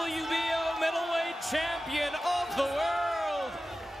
WBO middleweight champion of the world,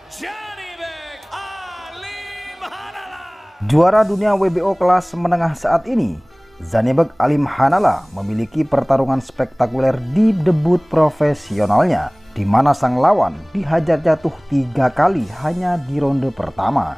Johnny Big Alim Hanala. Juara dunia WBO kelas menengah saat ini, Zanibek Alim Hanala memiliki pertarungan spektakuler di debut profesionalnya, di mana sang lawan dihajar jatuh tiga kali hanya di ronde pertama.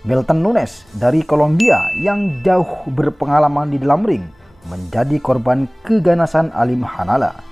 Belton Nunes dari Kolombia yang jauh berpengalaman di dalam ring menjadi korban keganasan Alim Hanala.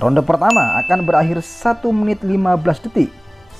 Ronde pertama akan berakhir 1 menit 15 detik.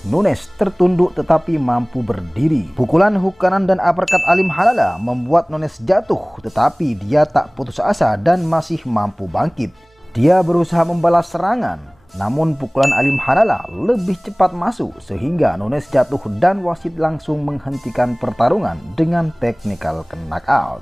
Nunes tertunduk tetapi mampu berdiri. Pukulan hook kanan dan uppercut Alim Hanala membuat Nunes jatuh tetapi dia tak putus asa dan masih mampu bangkit. Dia berusaha membalas serangan namun pukulan Alim Hanala lebih cepat masuk sehingga Nunes jatuh dan wasit langsung menghentikan pertarungan dengan technical knockout.